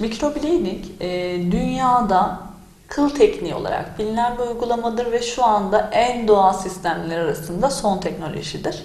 Mikroblading e, dünyada kıl tekniği olarak bilinen bir uygulamadır ve şu anda en doğal sistemler arasında son teknolojidir.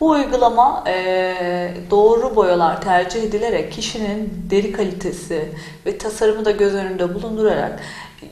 Bu uygulama e, doğru boyalar tercih edilerek kişinin deri kalitesi ve tasarımı da göz önünde bulundurarak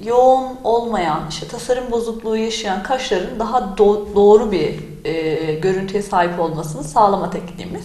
yoğun olmayan, işte tasarım bozukluğu yaşayan kaşların daha do- doğru bir e, görüntüye sahip olmasını sağlama tekniğimiz.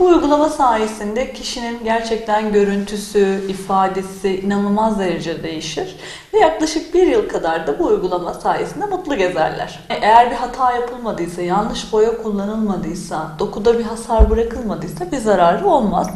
Bu uygulama sayesinde kişinin gerçekten görüntüsü, ifadesi inanılmaz derecede değişir ve yaklaşık bir yıl kadar da bu uygulama sayesinde mutlu gezerler. Eğer bir hata yapılmadıysa, yanlış boya kullanılmadıysa, dokuda bir hasar bırakılmadıysa bir zararı olmaz.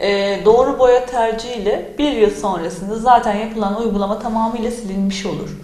Ee, doğru boya tercihiyle bir yıl sonrasında zaten yapılan uygulama tamamıyla silinmiş olur.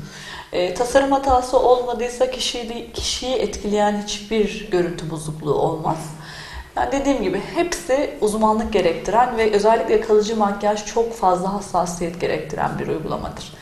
Ee, tasarım hatası olmadıysa kişiyi, kişiyi etkileyen hiçbir görüntü bozukluğu olmaz. Yani dediğim gibi hepsi uzmanlık gerektiren ve özellikle kalıcı makyaj çok fazla hassasiyet gerektiren bir uygulamadır.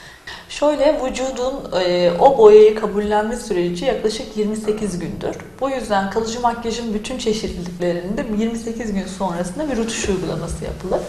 Şöyle vücudun e, o boyayı kabullenme süreci yaklaşık 28 gündür. Bu yüzden kalıcı makyajın bütün çeşitliliklerinde 28 gün sonrasında bir rutuş uygulaması yapılır.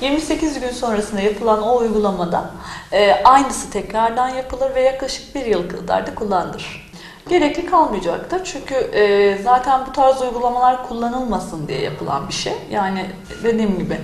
28 gün sonrasında yapılan o uygulamada e, aynısı tekrardan yapılır ve yaklaşık bir yıl kadar da kullanılır. Gerekli kalmayacaktır çünkü e, zaten bu tarz uygulamalar kullanılmasın diye yapılan bir şey. Yani dediğim gibi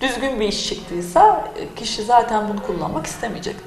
düzgün bir iş çıktıysa e, kişi zaten bunu kullanmak istemeyecektir.